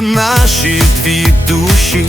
наші дві душі,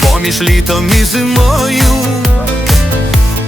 поміж літом і зимою.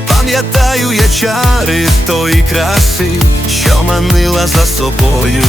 Пам'ятаю я чари тої краси, що манила за собою.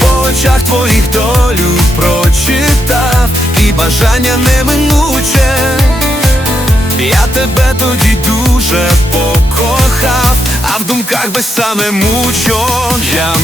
По очах твоїх долю прочитав і бажання неминуче. Я тебе тоді дуже покохав, а в думках без саме мучо Я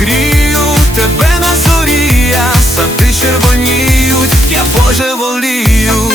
зігрію тебе на зорі, я сади червоніють, я Боже волію.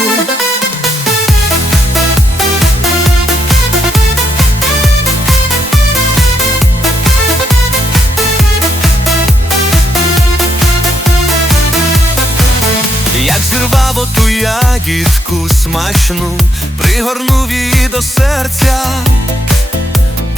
Як зірвав оту ягідку смачну, пригорнув її до серця,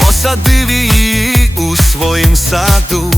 посадив її у своїм саду,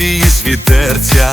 її з вітерця,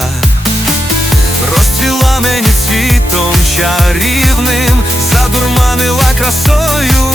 розцвіла мені цвітом чарівним, задурманила красою,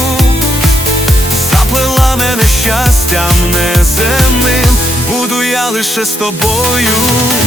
заплела мене щастям неземним, буду я лише з тобою,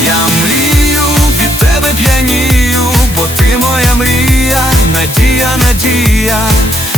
я мрію від тебе п'янію, бо ти моя мрія, надія, надія,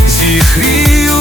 зігрію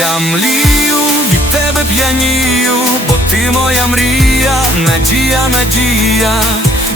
Я млію, від тебе п'янію, бо ти моя мрія, надія, надія,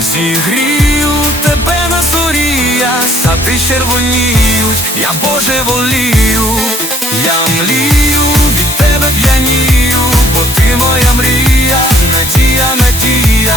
зігрію тебе на зорія, сади червоніють, я Боже волію, я млію, від тебе п'янію, бо ти моя мрія, надія, надія,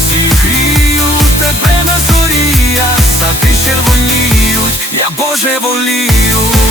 зігрію тебе на зорія, сади червоніють, я Боже волію.